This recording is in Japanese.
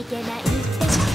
いてない